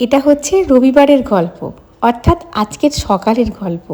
এটা হচ্ছে রবিবারের গল্প, অর্থাৎ আজকের সকালের গল্প।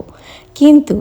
কিন্তু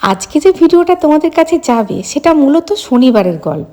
আজকে যে ভিডিওটা তোমাদের কাছে যাবে, সেটা মূলত শনিবারের গল্প।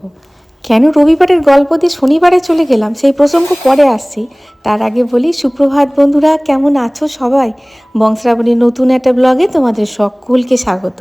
কেন রবিবারের গল্প দিয়ে শনিবারে চলে গেলাম? সেই প্রসঙ্গ পরে আসছি। তার আগে বলি, সুপ্রভাত বন্ধুরা, কেমন আছো সবাই? বংশরাবণীর নতুন একটা ব্লগে তোমাদের সকলকে স্বাগত।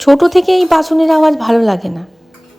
ছোট থেকে এই বাসনের আওয়াজ ভালো লাগে না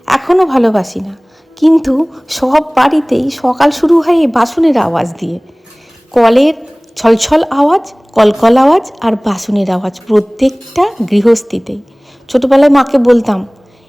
এখনও ভালোবাসি না। কিন্তু সব বাড়িতেই সকাল শুরু হয় এই বাসনের আওয়াজ দিয়ে। কলের ছলছল আওয়াজ, কলকল আওয়াজ আর বাসনের আওয়াজ প্রত্যেকটা গৃহস্থিতেই ছোটোবেলায় মাকে বলতাম,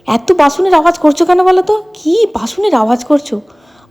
এত বাসনের আওয়াজ করছ কেন বলো তো? কী বাসনের আওয়াজ করছ?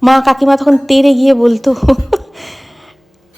মা কাকিমা তখন তেরে গিয়ে বলতো,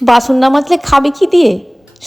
বাসন না মাজলে খাবে কি দিয়ে?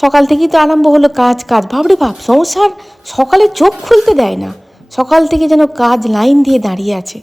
সকাল থেকেই তো আরম্ভ হলো কাজ কাজ। ভাবরে ভাব সংসার সকালে চোখ খুলতে দেয় না। সকাল থেকে যেন কাজ লাইন দিয়ে দাঁড়িয়ে আছে।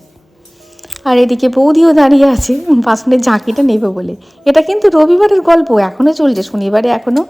আর এদিকে বৌদিও দাঁড়িয়ে আছে বাসনের ঝাঁকিটা নেবে বলে। এটা কিন্তু রবিবারের গল্প এখনও চলছে, শনিবারে এখনও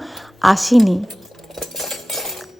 আসেনি।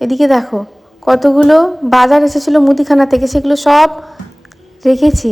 এদিকে দেখো, কতগুলো বাজার এসেছিল মুদিখানা থেকে, সেগুলো সব রেখেছি,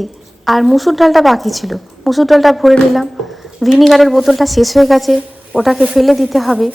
আর মুসুর ডালটা বাকি ছিল। মুসুর ডালটা ভরে নিলাম, ভিনিগারের বোতলটা শেষ হয়ে গেছে, ওটাকে ফেলে দিতে হবে।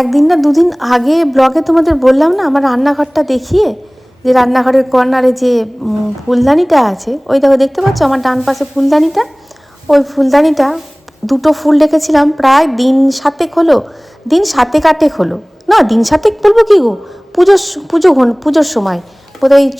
একদিন না দুদিন আগে ব্লগে তোমাদের বললাম না, আমার রান্নাঘরটা দেখিয়ে যে রান্নাঘরের কর্নারে যে ফুলদানিটা আছে, ওই দেখো দেখতে পাচ্ছ আমার ডান পাশে ফুলদানিটা? ওই ফুলদানিটা দুটো ফুল রেখেছিলাম, প্রায় দিন সাতেক হলো, দিন সাতেক আটেক হলো। না, দিন সাতেক বলব কি গো? পুজোর পুজো ঘন- পুজোর সময়। বোধহয়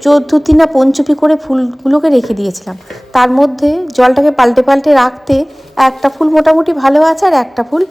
চতুর্থী না পঞ্চমী করে ফুলগুলোকে রেখে দিয়েছিলাম। তার মধ্যে জলটাকে পাল্টে পাল্টে রাখতে একটা ফুল মোটামুটি ভালো আছে আর একটা ফুল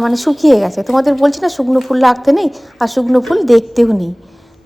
মানে শুকিয়ে গেছে। তোমাদের বলছি না শুকনো ফুল রাখতে নেই আর শুকনো ফুল দেখতেও নেই।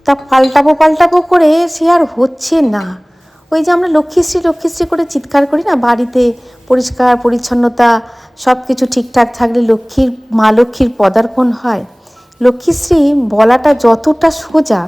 তা পাল্টাবো পাল্টাবো করে সে আর হচ্ছে না। ওই যে আমরা লক্ষ্মীশ্রী লক্ষ্মীশ্রী করে চিৎকার করি না, বাড়িতে পরিষ্কার, পরিচ্ছন্নতা সব কিছু ঠিকঠাক থাকলে লক্ষ্মীর, মা লক্ষ্মীর পদার্পণ হয়। লক্ষ্মীশ্রী বলাটা যতটা সোজা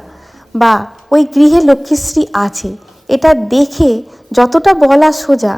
বা ওই গৃহে লক্ষ্মীশ্রী আছে, এটা দেখে যতটা বলা সোজা,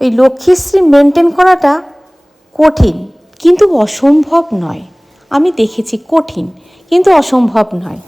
ওই লক্ষ্মীশ্রী মেনটেন করাটা কঠিন, কিন্তু অসম্ভব নয়। আমি দেখেছি কঠিন, কিন্তু অসম্ভব নয়।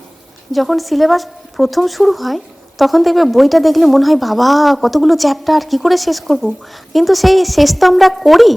যখন সিলেবাস প্রথম শুরু হয়, তখন দেখবে বইটা দেখলে মনে হয়, বাবা, কতগুলো চ্যাপ্টার কি করে শেষ করব। কিন্তু সেই শেষ তো আমরা করি,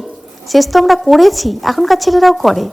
শেষ তো আমরা করেছি, এখনকার ছেলেরাও করে।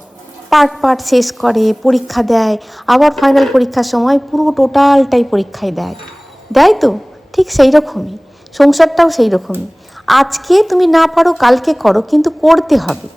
পার্ট পার্ট শেষ করে, পরীক্ষা দেয়, আবার ফাইনাল পরীক্ষার সময় পুরো টোটালটাই পরীক্ষায় দেয়। দেয় তো, ঠিক সেই রকমই, সংসারটাও সেই রকমই। আজকে তুমি না পারো, কালকে করো, কিন্তু করতে হবে।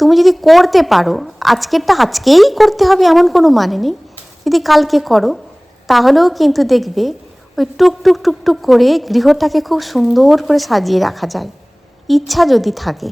তুমি যদি করতে পারো, আজকেরটা আজকেই করতে হবে, এমন কোনো মানে নেই। যদি কালকে করো, তাহলেও কিন্তু দেখবে ওই টুকটুক টুক টুক টুক করে গৃহটাকে খুব সুন্দর করে সাজিয়ে রাখা যায়। ইচ্ছা যদি থাকে।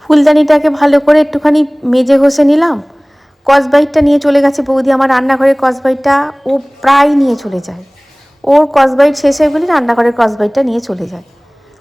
ফুলদানিটাকে ভালো করে একটুখানি মেজে ঘষে নিলাম। কসবাইটটা নিয়ে চলে গেছে বৌদি, আমার রান্নাঘরের কসবাইটটা ও প্রায় নিয়ে চলে যায়। ওর কসবাইট শেষ হয়ে গেলে রান্নাঘরের কসবাইটটা নিয়ে চলে যায়।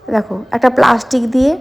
দেখো, একটা প্লাস্টিক দিয়ে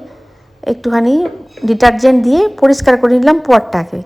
একটুখানি ডিটারজেন্ট দিয়ে পরিষ্কার করে নিলাম পটটাকে।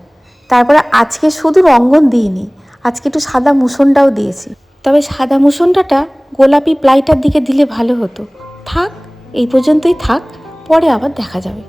তারপরে আজকে শুধু রঙ্গন দিইনি আজকে একটু সাদা মুসনটাও দিয়েছি। তবে সাদা মুসনটাটা গোলাপি প্লাইটার দিকে দিলে ভালো হতো। থাক, এই পর্যন্তই থাক, পরে আবার দেখা যাবে।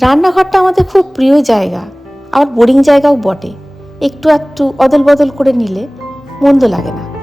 রান্নাঘরটা আমাদের খুব প্রিয় জায়গা। আবার বোরিং জায়গাও বটে। একটু একটু অদল বদল করে নিলে মন্দ লাগে না।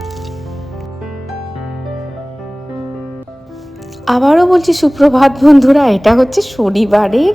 আবারও বলছি সুপ্রভাত বন্ধুরা, এটা হচ্ছে শনিবারের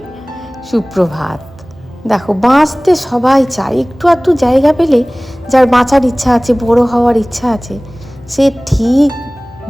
সুপ্রভাত। দেখো, বাঁচতে সবাই চায়। একটু একটু জায়গা পেলে যার বাঁচার ইচ্ছা আছে, বড় হওয়ার ইচ্ছা আছে, সে ঠিক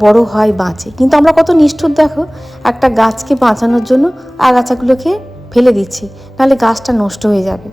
বড় হয়, বাঁচে। কিন্তু আমরা কত নিষ্ঠুর, দেখো, একটা গাছকে বাঁচানোর জন্য আগাছাগুলোকে ফেলে দিচ্ছি, নাহলে গাছটা নষ্ট হয়ে যাবে।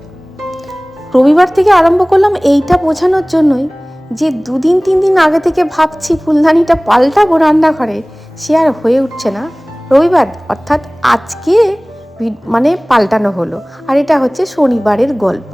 রবিবার থেকে আরম্ভ করলাম এইটা বোঝানোর জন্যই যে দুদিন, তিন দিন আগে থেকে ভাবছি ফুলদানিটা পাল্টাবো রান্নাঘরে, সে আর হয়ে উঠছে না। রবিবার, অর্থাৎ আজকে মানে পাল্টানো হলো। আর এটা হচ্ছে শনিবারের গল্প।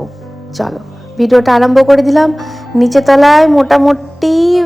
চলো, ভিডিওটা আরম্ভ করে দিলাম। নিচে তলায় মোটামুটি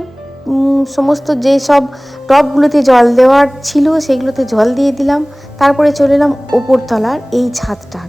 সমস্ত যে সব টবগুলোতে জল দেওয়ার ছিল সেগুলোতে জল দিয়ে দিলাম। তারপরে চলে এলাম ওপর তলার এই ছাদটা।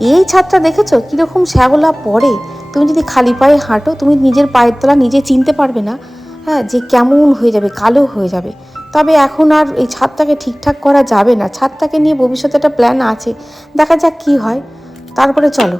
এই ছাদটা দেখেছ? কীরকম শ্যাওলা পড়ে। তুমি যদি খালি পায়ে হাঁটো, তুমি নিজের পায়ের তলা নিজে চিনতে পারবে না। হ্যাঁ যে কেমন হয়ে যাবে, কালো হয়ে যাবে। তবে এখন আর এই ছাদটাকে ঠিকঠাক করা যাবে না। ছাদটাকে নিয়ে ভবিষ্যতে একটা প্ল্যান আছে। দেখা যাক কি হয়। তারপরে চলো।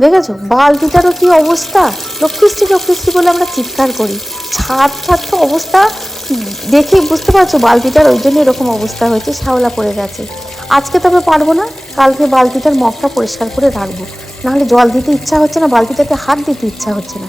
দেখেছ? বালতিটারও কি অবস্থা? লক্ষ্মীশ্রী লক্ষ্মীশ্রী বলে আমরা চিৎকার করি। ছাদ ছাদ তো অবস্থা দেখে বুঝতে পারছ বালতিটার ওই জন্য এরকম অবস্থা হয়েছে, শ্যাওলা পড়ে গেছে। আজকে তবে পারব না, কালকে বালতিটার মগটা পরিষ্কার করে রাখব। নাহলে জল দিতে ইচ্ছা হচ্ছে না, বালতিটাতে হাত দিতে ইচ্ছা হচ্ছে না।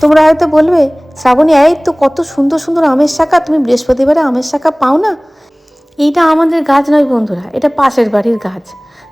তোমরা হয়তো বলবে, শ্রাবণী, এই তো কত সুন্দর সুন্দর আমের শাখা, তুমি বৃহস্পতিবারে আমের শাখা পাও না? এইটা আমাদের গাছ নয় বন্ধুরা, এটা পাশের বাড়ির গাছ।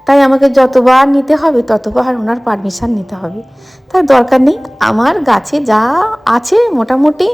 তাই আমাকে যতবার নিতে হবে, ততবার ওনার পারমিশন নিতে হবে। তাই দরকার নেই, আমার গাছে যা আছে মোটামুটি,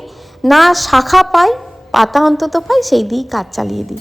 না শাখা পাই, পাতা অন্তত পাই, সেই দিয়েই কাজ চালিয়ে দিই।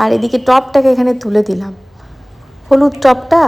আর এদিকে টপটাকে এখানে তুলে দিলাম। হলুদ টপটা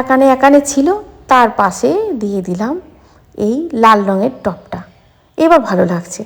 একানে একানে ছিল, তার পাশে দিয়ে দিলাম এই লাল রঙের টপটা। এবার ভালো লাগছে।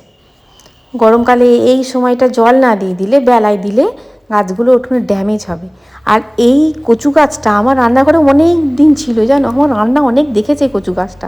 গরমকালে এই সময়টা জল না দিয়ে দিলে, বেলায় দিলে গাছগুলো উঠোনে ড্যামেজ হবে। আর এই কচু গাছটা আমার রান্নাঘরে অনেক দিন ছিল, জানো? আমার রান্না অনেক দেখেছে কচু গাছটা।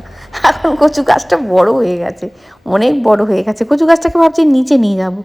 এখন কচু গাছটা বড় হয়ে গেছে, অনেক বড় হয়ে গেছে। কচু গাছটাকে ভাবছি নিচে নিয়ে যাব।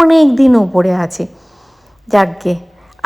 অনেক দিন উপরে আছে। যাকগে,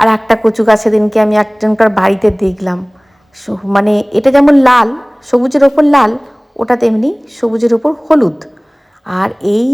আর একটা কচু গাছ সেদিনকে আমি একজনকার বাড়িতে দেখলাম। মানে এটা যেমন লাল, সবুজের ওপর লাল ওটা তেমনি সবুজের ওপর হলুদ। আর এই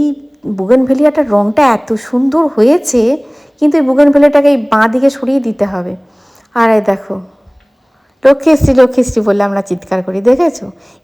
বুগেনভেলিয়াটার রঙটা এত সুন্দর হয়েছে, কিন্তু এই বুগেনভেলিয়াটাকে এই বাঁ দিকে সরিয়ে দিতে হবে। আর এই দেখো লক্ষ্মীশ্রী লক্ষ্মীশ্রী বলে আমরা চিৎকার করি, দেখেছ?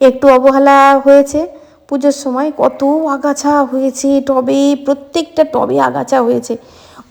একটু অবহেলা হয়েছে পুজোর সময়, কত আগাছা হয়েছে, টবে, প্রত্যেকটা টবে আগাছা হয়েছে।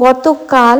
গতকাল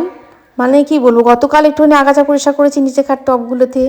মানে কি বলব? গতকাল একটুখানি আগাছা পরিষ্কার করেছি নিচেকার টপগুলোতে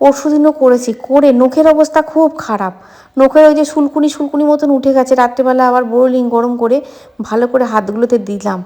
পরশু দিনও করেছি। করে নখের অবস্থা খুব খারাপ। নখের ওই যে শুলকুনি শুলকুনি মতন উঠে গেছে। রাত্রেবেলা আবার বোরলিং গরম করে ভালো করে হাতগুলোতে দিলাম।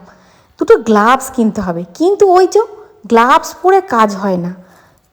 দুটো গ্লাভস কিনতে হবে। কিন্তু ওই যে গ্লাভস পরে কাজ হয় না।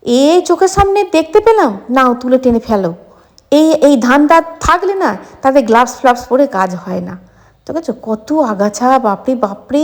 এই চোখের সামনে দেখতে পেলাম? নাও, তুলে টেনে ফেলো। এই এই ধান দাঁত থাকলে না তাতে গ্লাভস ফ্লাভস পরে কাজ হয় না। তো কত আগাছা, বাপরে বাপরে!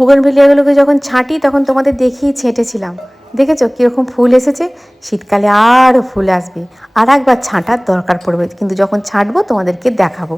বুগনভিলিয়াগুলোকে যখন ছাঁটি, তখন তোমাদের দেখিয়ে ছেঁটেছিলাম। দেখেছ? কীরকম ফুল এসেছে? শীতকালে আরও ফুল আসবে। আর একবার ছাঁটার দরকার পড়বে। কিন্তু যখন ছাঁটবো, তোমাদেরকে দেখাবো।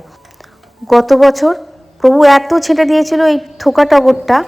গত বছর প্রভু এত ছেঁটে দিয়েছিল এই থোকা টগরটা।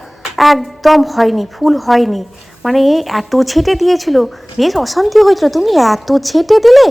একদম হয়নি, ফুল হয়নি। মানে এত ছেঁটে দিয়েছিল। বেশ অশান্তি হয়েছিল। তুমি এত ছেঁটে দিলে?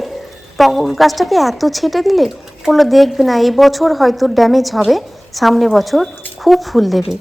টগর গাছটাকে এত ছেঁটে দিলে? বলল, দেখবে না এই বছর হয়তো ড্যামেজ হবে। সামনে বছর খুব ফুল দেবে।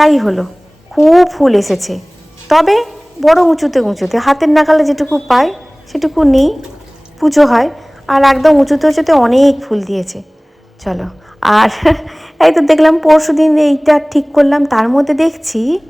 তাই হলো। খুব ফুল এসেছে। তবে বড় উঁচুতে উঁচুতে, হাতের নাগালে যেটুকু পায়, সেটুকু নেই, পুজো হয়, আর একদম উঁচুতে উঁচুতে অনেক ফুল দিয়েছে। চলো, আর এই তো দেখলাম পরশু দিন এইটা ঠিক করলাম, তার মধ্যে দেখছি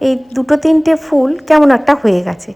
এই দুটো তিনটে ফুল কেমন একটা হয়ে গেছে।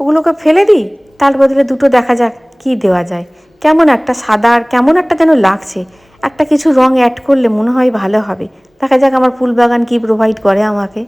ওগুলোকে ফেলে দিই, তার বদলে দুটো দেখা যাক কি দেওয়া যায়। কেমন একটা সাদা আর কেমন একটা যেন লাগছে। একটা কিছু রং অ্যাড করলে মনে হয় ভালো হবে। দেখা যাক আমার ফুল বাগান কি প্রোভাইড করে আমাকে।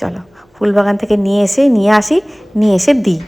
চলো ফুল বাগান থেকে নিয়ে এসে, নিয়ে আসি, নিয়ে এসে দিই।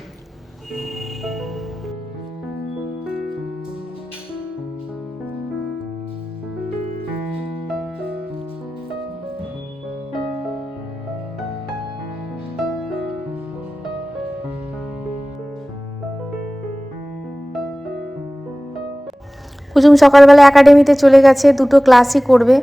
কুসুম সকালবেলা একাডেমিতে চলে গেছে, দুটো ক্লাসই করবে।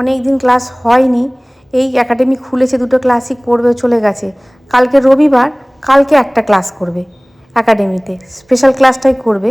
অনেক দিন ক্লাস হয়নি, এই একাডেমি খুলেছে, দুটো ক্লাসই করবে, চলে গেছে। কালকে রবিবার, কালকে একটা ক্লাস করবে একাডেমিতে স্পেশাল ক্লাসটাই করবে।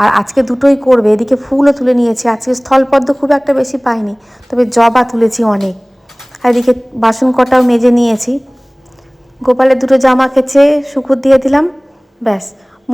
আর আজকে দুটোই করবে। এদিকে ফুলও তুলে নিয়েছে। আজকে স্থলপদ্ম খুব একটা বেশি পাইনি, তবে জবা তুলেছি অনেক। আর এদিকে বাসন কটাও মেজে নিয়েছি। গোপালের দুটো জামা কেচে শুকুর দিয়ে দিলাম। ব্যাস,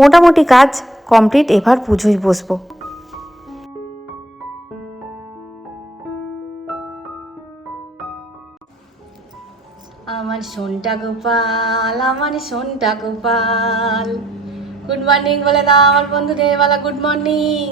মোটামুটি কাজ কমপ্লিট। এবার পুজোয় বসবো। সোনটা গোপাল, আমার সোনটা গোপাল। গুড মর্নিং বলে দাও আমার বন্ধুদের বলা গুড মর্নিং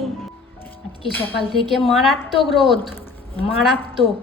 আজকে সকাল থেকে মারাত্মক রোদ, মারাত্মক।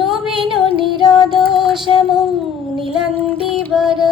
নবীন নিরদোষমং নীলান্দিবরলোচনং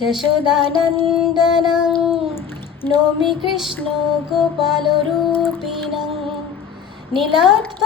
যশোদানন্দনং নমি কৃষ্ণ গোপালরূপিণং নীলোৎপলদলোষমং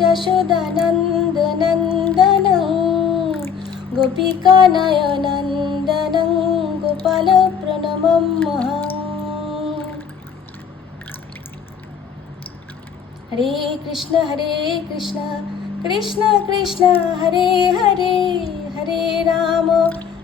যশোদানন্দনন্দনং গোপিকা নয়নন্দনং গোপাল প্রণমম হরে কৃষ্ণ হরে কৃষ্ণ কৃষ্ণ কৃষ্ণ হরে হরে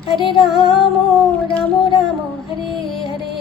হরে রাম রাম রাম, হরে হরে।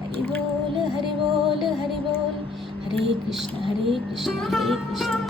হরি বল হরি বল হরি বল। হরে কৃষ্ণ হরে কৃষ্ণ হরে কৃষ্ণ।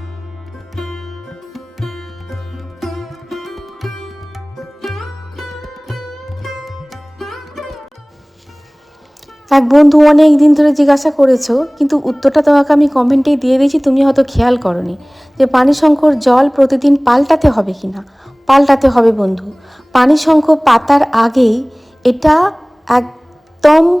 এক বন্ধু অনেক দিন ধরে জিজ্ঞাসা করেছ, কিন্তু উত্তরটা তোমাকে আমি কমেন্টেই দিয়ে দিয়েছি, তুমি হয়তো খেয়াল করনি। যে পানি শঙ্কর জল প্রতিদিন পাল্টাতে হবে কি না পাল্টাতে হবে বন্ধু। পানি শঙ্খ পাতার আগেই এটা একদম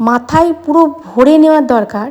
মাথায় পুরো ভরে নেওয়ার দরকার।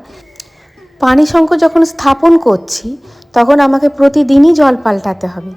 পানি শঙ্খ যখন স্থাপন করছি, তখন আমাকে প্রতিদিনই জল পাল্টাতে হবে।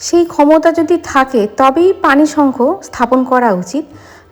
সেই ক্ষমতা যদি থাকে, তবেই পানি শঙ্খ স্থাপন করা উচিত।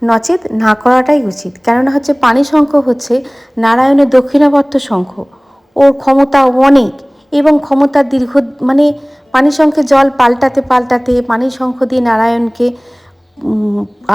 নচেত না করাটাই উচিত। কেননা হচ্ছে পানি শঙ্খ হচ্ছে নারায়ণের দক্ষিণাবর্ত শঙ্খ। ওর ক্ষমতা অনেক। এবং ক্ষমতা দীর্ঘ মানে পানি শঙ্খে জল পাল্টাতে পাল্টাতে পানি শঙ্খ দিয়ে নারায়ণকে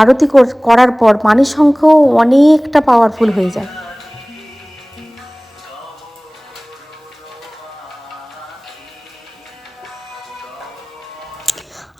আরতি করার পর পানি শঙ্খ অনেকটা পাওয়ারফুল হয়ে যায়।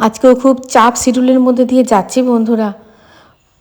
আজকেও খুব চাপ শিডিউলের মধ্যে দিয়ে যাচ্ছি বন্ধুরা।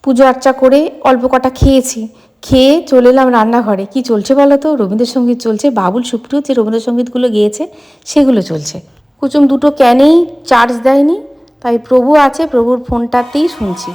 পুজো আর্চা করে অল্প কটা খেয়েছি। খেয়ে চলে এলাম রান্নাঘরে। কি চলছে বলো তো রবীন্দ্রসঙ্গীত চলছে, বাবুল সুপ্রিয় যে রবীন্দ্রসঙ্গীতগুলো গিয়েছে, সেগুলো চলছে। কুচুম দুটো ক্যানেই চার্জ দেয়নি, তাই প্রভু আছে, প্রভুর ফোনটাতেই শুনছি।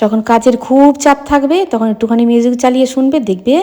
যখন কাজের খুব চাপ থাকবে, তখন একটুখানি মিউজিক চালিয়ে শুনবে, দেখবে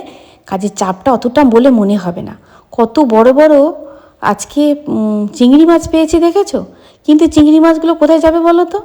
কাজের চাপটা অতটা বলে মনে হবে না। কত বড় বড় আজকে চিংড়ি মাছ পেয়েছি দেখেছ? কিন্তু চিংড়ি মাছগুলো কোথায় যাবে বলো তো?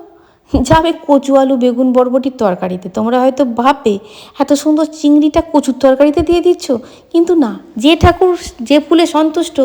যাবে কচু, আলু, বেগুন, বরবটির তরকারিতে। তোমরা হয়তো ভাববে, এত সুন্দর চিংড়িটা কচুর তরকারিতে দিয়ে দিচ্ছ। কিন্তু না, যে ঠাকুর, যে ফুলে সন্তুষ্ট,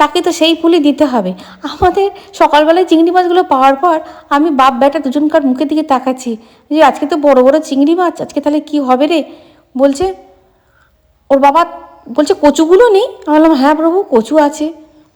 তাকে তো সেই ফুলই দিতে হবে। আমাদের সকালবেলায় চিংড়ি মাছগুলো পাওয়ার পর আমি বাপ বেটা দুজনকার মুখের দিকে তাকাচ্ছি। যে আজকে তো বড় বড় চিংড়ি মাছ, আজকে তাহলে কি হবে রে? বলছে, ওর বাবা বলছে, কচুগুলো নেই? আমি বললাম হ্যাঁ প্রভু, কচু আছে।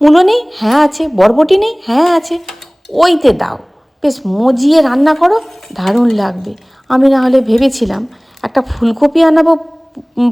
মূলো নেই? হ্যাঁ আছে। বরবটি নেই? হ্যাঁ আছে। ওইতে দাও। বেশ মজিয়ে রান্না করো। দারুণ লাগবে। আমি না হলে ভেবেছিলাম একটা ফুলকপি আনাবো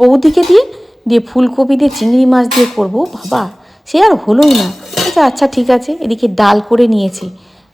বৌদিকে দিয়ে দিয়ে ফুলকপি দিয়ে, চিংড়ি মাছ দিয়ে করব। বাবা, সে আর হলোই না। আচ্ছা আচ্ছা ঠিক আছে। এদিকে ডাল করে নিয়েছি।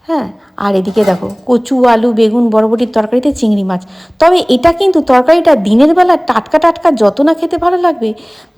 হ্যাঁ আর এদিকে দেখো, কচু, আলু, বেগুন, বরবটির তরকারিতে চিংড়ি মাছ। তবে এটা কিন্তু তরকারিটা দিনের বেলা টাটকা টাটকা যত না খেতে ভালো লাগবে,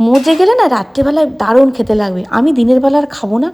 মজে গেলে না রাত্রেবেলায় দারুণ খেতে লাগবে। আমি দিনের বেলা আর খাব না,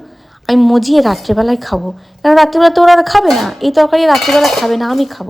আমি মজিয়ে রাত্রেবেলায় খাব। কারণ রাত্রেবেলা তো ওরা আর খাবে না, এই তরকারি রাত্রেবেলা খাবে না, আমি খাব।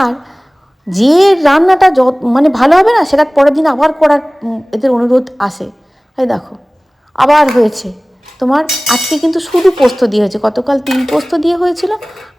আর যে রান্নাটা যত মানে ভালো হবে না, সেটা পরের দিন আবার করার এদের অনুরোধ আসে। তাই দেখো, আবার হয়েছে। তোমার আজকে কিন্তু শুধু পোস্ত দিয়ে হয়েছে। গতকাল তিন পোস্ত দিয়ে হয়েছিল,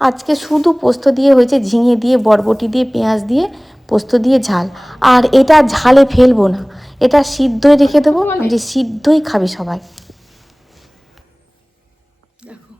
আজকে শুধু পোস্ত দিয়ে হয়েছে, ঝিঙে দিয়ে, বরবটি দিয়ে, পেঁয়াজ দিয়ে, পোস্ত দিয়ে ঝাল। আর এটা ঝালে ফেলব না, এটা সিদ্ধই রেখে দেবো, যে সিদ্ধই খাবে সবাই। দেখো,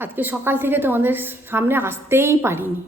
আজকে সকাল থেকে তোমাদের সামনে আসতেই পারিনি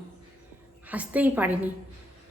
আসতেই পারিনি।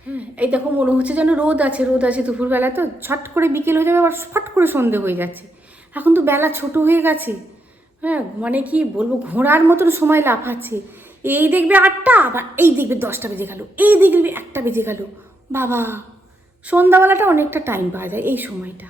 হ্যাঁ এই দেখো মনে হচ্ছে যেন রোদ আছে রোদ আছে দুপুরবেলা তো, ছট করে বিকেল হয়ে যাবে, আবার ফট করে সন্ধে হয়ে যাচ্ছে। এখন তো বেলা ছোট হয়ে গেছে। হ্যাঁ মানে কি বলব ঘোড়ার মতন সময় লাফাচ্ছে। এই দেখবে আটটা, আবার এই দেখবে দশটা বেজে গেল, এই দেখবে একটা বেজে গেল। বাবা, সন্ধ্যাবেলাটা অনেকটা টাইম পাওয়া যায় এই সময়টা।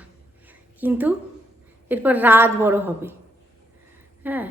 কিন্তু এরপর রাত বড় হবে। হ্যাঁ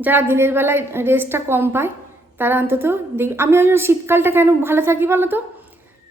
যারা দিনের বেলায় রেস্টটা কম পায়, তারা অন্তত দেখ, আমি ওই শীতকালটা কেন ভালো থাকি বলো তো?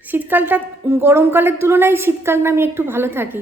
শীতকালটা গরমকালের তুলনায় শীতকাল না আমি একটু ভালো থাকি।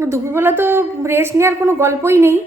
দুপুরবেলা তো রেস্ট নেওয়ার কোনো গল্পই নেই।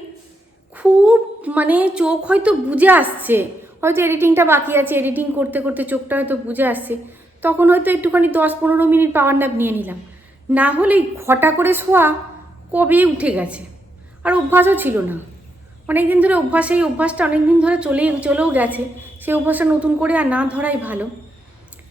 খুব মানে চোখ হয়তো বুঝে আসছে। হয়তো এডিটিংটা বাকি আছে এডিটিং করতে করতে চোখটা হয়তো বুঝে আসছে। তখন হয়তো একটুখানি দশ পনেরো মিনিট পাওয়ার ন্যাপ নিয়ে নিলাম। না হলে ঘটা করে শোয়া কবে উঠে গেছে। আর অভ্যাসও ছিল না। অনেক দিন ধরে অভ্যাস, এই অভ্যাসটা অনেক দিন ধরে চলেই, চলেও গেছে। সেই অভ্যাসটা নতুন করে আর না ধরাই ভালো।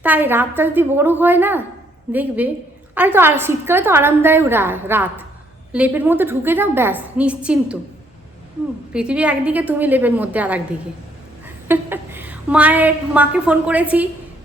তাই রাতটা যদি বড় হয় না, দেখবে। আর তো আর শীতকালে তো আরামদায়ক রাত। লেপের মধ্যে ঢুকে যাও, ব্যাস, নিশ্চিন্ত। পৃথিবী একদিকে, তুমি লেপের মধ্যে আর একদিকে মায়ের, মাকে ফোন করেছি।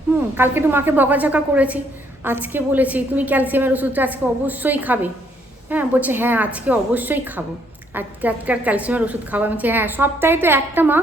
হুম, কালকে তো মাকে বকাঝকা করেছি। আজকে বলেছি, তুমি ক্যালসিয়ামের ওষুধটা আজকে অবশ্যই খাবে। হ্যাঁ বলছে হ্যাঁ আজকে অবশ্যই খাব। আজকে আজকে আর ক্যালসিয়ামের ওষুধ খাব আমি হ্যাঁ সপ্তাহে তো একটা মা,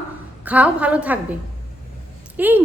খাও, ভালো থাকবে। এই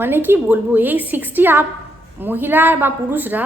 মানে কি বলব, এই সিক্সটি আপ মহিলা বা পুরুষরা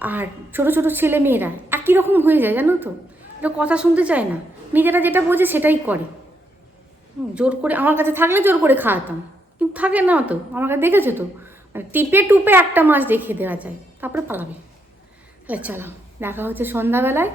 আর ছোট ছোট ছেলে মেয়েরা একই রকম হয়ে যায়, জানো তো? এটা কথা শুনতে চায় না। নিজেরা যেটা বোঝে সেটাই করে। জোর করে আমার কাছে থাকলে জোর করে খাওয়াতাম। কিন্তু থাকে না তো, আমার কাছে দেখেছ তো? মানে টিপে টুপে একটা মাছ দেখিয়ে দেওয়া যায়, তারপরে পালাবে। তাহলে চলো, দেখা হচ্ছে সন্ধ্যাবেলায়।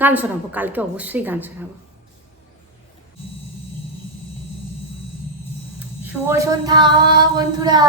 গান শোনাবো, কালকে অবশ্যই গান শোনাবো। শুভ সন্ধ্যা বন্ধুরা।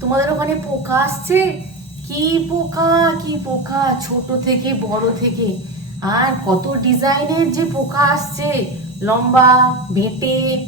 তোমাদের ওখানে পোকা আসছে? কি পোকা কি পোকা, ছোট থেকে, বড় থেকে? আর কত ডিজাইনের যে পোকা আসছে? লম্বা বেঁটে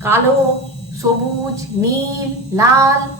কালো, সবুজ, নীল, লাল,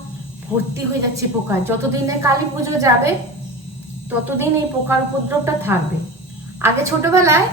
ভর্তি হয়ে যাচ্ছে পোকা। যতদিনে কালী পুজো যাবে, ততদিন এই পোকার উপদ্রবটা থাকবে। আগে ছোটবেলায়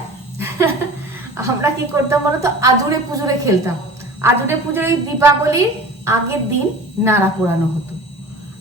আমরা কি করতাম বলো তো? আজুড়ে পুজোরে খেলতাম। আজুড়ে পুজোর এই দীপাবলির আগের দিন নাড়া পোড়ানো হতো।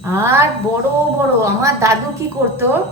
আর বড় বড়, আমার দাদু কি করতো?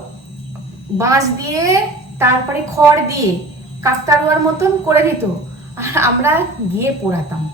বাঁশ দিয়ে, তারপরে খড় দিয়ে কাকতারুয়ার মতন করে দিত। আর আমরা গিয়ে পোড়াতাম।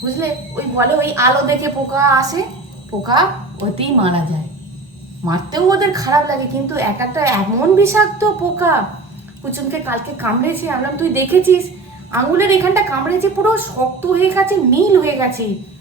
বুঝলে? ওই বলে ওই আলো দেখে পোকা আসে, পোকা ওতেই মারা যায়। মারতেও ওদের খারাপ লাগে, কিন্তু এক একটা এমন বিষাক্ত পোকা। কুচুনকে কালকে কামড়েছে, আমরা তুই দেখেছিস? আঙুলের এখানটা কামড়েছে, পুরো শক্ত হয়ে গেছে, নীল হয়ে গেছে।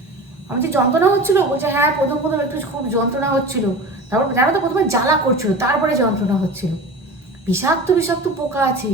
আমি যে যন্ত্রণা হচ্ছিল বলছে হ্যাঁ প্রথম প্রথম একটু খুব যন্ত্রণা হচ্ছিল। তারপর জানো তো প্রথমে জ্বালা করছিল, তারপরে যন্ত্রণা হচ্ছিল। বিষাক্ত বিষাক্ত পোকা আছে।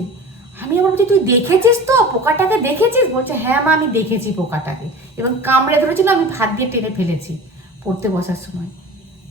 আমি আবার বলছি, তুই দেখেছিস তো? পোকাটাকে দেখেছিস? বলছে হ্যাঁ মা, আমি দেখেছি পোকাটাকে। এবং কামড়ে ধরেছিল, আমি ভাত দিয়ে টেনে ফেলেছি পড়তে বসার সময়।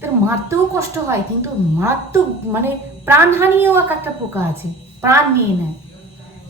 তোর মারতেও কষ্ট হয়, কিন্তু মারাত্মক মানে প্রাণহানিও এক একটা পোকা আছে। প্রাণ নিয়ে নেয়।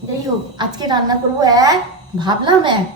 যাই হোক, আজকে রান্না করব এক, ভাবলাম এক,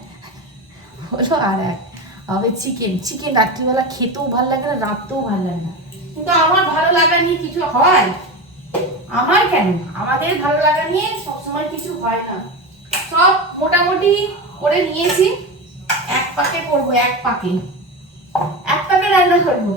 হলো আর এক। হবে চিকেন চিকেন রাত্রিবেলা খেতেও ভালো লাগে না রাখতেও ভালো লাগে না। কিন্তু আমার ভালো লাগা নিয়ে কিছু হয়? আমার কেন? আমাদের ভালো লাগা নিয়ে সবসময় কিছু হয় না। সব মোটামুটি করে নিয়েছি। এক পাকে করব, এক পাকে। এক পাকে রান্না করব।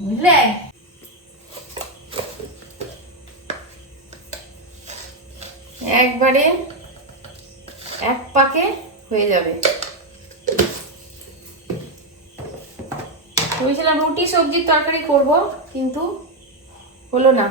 বুঝলে? একবারে এক পাকে হয়ে যাবে। ভেবেছিলাম রুটি, সবজির তরকারি করব, কিন্তু হলো না।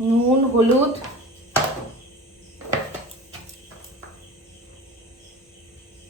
নুন, হলুদ।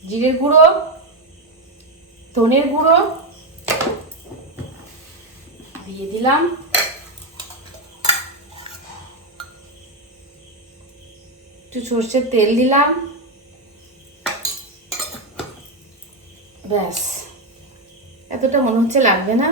জিরের গুঁড়ো, ধনের গুঁড়ো দিয়ে দিলাম। একটু সর্ষের তেল দিলাম। ব্যাস। এতটা মনে হচ্ছে লাগবে না।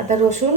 আদা, রসুন,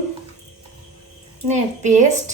নে, পেস্ট,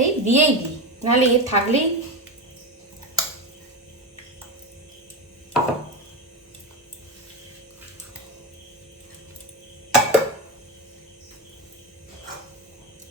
এই দিয়েই দিই। নাহলে এ থাকলেই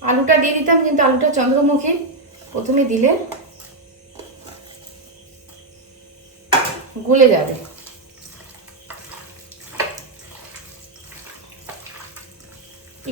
আলুটা দিয়ে দিতাম, কিন্তু আলুটা চন্দ্রমুখী প্রথমে দিলে গলে যাবে।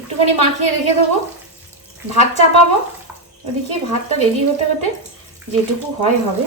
একটুখানি মাখিয়ে রেখে দেবো। ভাত চাপাবো। ওদিকে ভাতটা রেডি হতে হতে যেটুকু হয় হবে।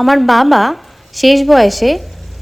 আমার বাবা শেষ বয়সে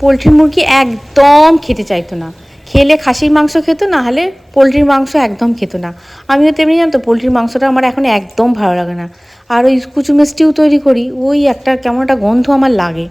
পোলট্রি মুরগি একদম খেতে চাইতো না। খেলে খাসির মাংস খেত, না হলে পোলট্রির মাংস একদম খেত না। আমিও তেমনি জানতো, পোলট্রির মাংসটা আমার এখন একদম ভালো লাগে না। আর ওই কুচুমে স্টিউ তৈরি করি, ওই একটা কেমন একটা গন্ধ আমার লাগে।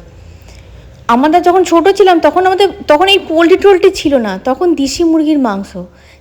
আমরা যখন ছোট ছিলাম, তখন আমাদের, তখন এই পোলট্রি টোলট্রি ছিল না, তখন দেশি মুরগির মাংস,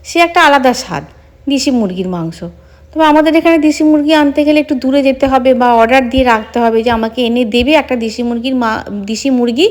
সে একটা আলাদা স্বাদ, দেশি মুরগির মাংস। তবে আমাদের এখানে দেশি মুরগি আনতে গেলে একটু দূরে যেতে হবে বা অর্ডার দিয়ে রাখতে হবে যে আমাকে এনে দেবে একটা দেশি মুরগির মা, দেশি মুরগি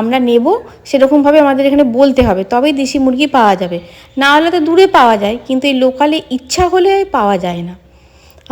আমরা নেব, সেরকমভাবে আমাদের এখানে বলতে হবে, তবেই দেশি মুরগি পাওয়া যাবে। না হলে তো দূরে পাওয়া যায়, কিন্তু এই লোকালে ইচ্ছা হলে পাওয়া যায় না।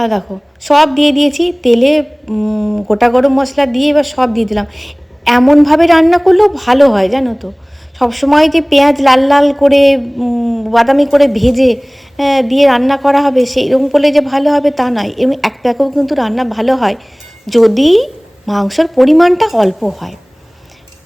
আর দেখো সব দিয়ে দিয়েছি, তেলে গোটা গরম মশলা দিয়ে এবার সব দিয়ে দিলাম। এমনভাবে রান্না করলেও ভালো হয়, জানো তো। সবসময় যে পেঁয়াজ লাল লাল করে বাদামি করে ভেজে দিয়ে রান্না করা হবে, সেইরকম করলে যে ভালো হবে তা নয়। এবং এক প্যাকেও কিন্তু রান্না ভালো হয়, যদি মাংসর পরিমাণটা অল্প হয়।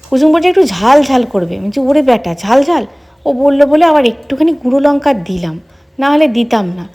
কুসুম বলছে, একটু ঝাল ঝাল করবে। বলছি, ওরে বেটা ঝাল ঝাল? ও বলল বলে, আবার একটুখানি গুঁড়ো লঙ্কা দিলাম না হলে দিতাম না।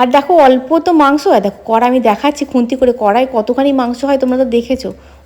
আর দেখো অল্প তো মাংস হয়। দেখো কড়া আমি দেখাচ্ছি, খুন্তি করে কড়াই কতখানি মাংস হয় তোমরা তো দেখেছ।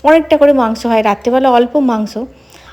অনেকটা করে মাংস হয়, রাত্রেবেলা অল্প মাংস।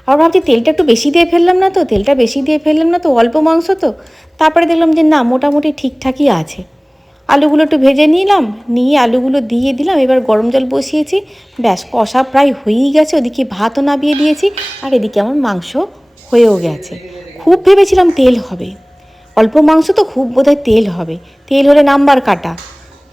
আবার ভাবছি তেলটা একটু বেশি দিয়ে ফেললাম না তো, তেলটা বেশি দিয়ে ফেললাম না তো, অল্প মাংস তো। তারপরে দেখলাম যে না, মোটামুটি ঠিকঠাকই আছে। আলুগুলো একটু ভেজে নিলাম, নিয়ে আলুগুলো দিয়ে দিলাম, এবার গরম জল বসিয়েছি। ব্যাস, কষা প্রায় হয়েই গেছে, ওদিকে ভাতও নামিয়ে দিয়েছি, আর এদিকে আমার মাংস হয়েও গেছে। খুব ভেবেছিলাম তেল হবে। অল্প মাংস তো খুব বোধহয় তেল হবে। তেল হলে নাম্বার কাটা।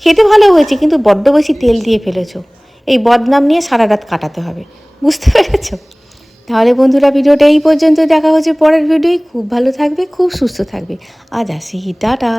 খেতে ভালো হয়েছে, কিন্তু বড্ড বেশি তেল দিয়ে ফেলেছো। এই বদনাম নিয়ে সারা রাত কাটাতে হবে। বুঝতে পেরেছ? তাহলে বন্ধুরা, ভিডিওটা এই পর্যন্ত দেখা হচ্ছে পরের ভিডিওই খুব ভালো থাকবে, খুব সুস্থ থাকবে। আজ আসি, টাটা।